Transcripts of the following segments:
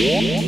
Música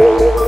Thank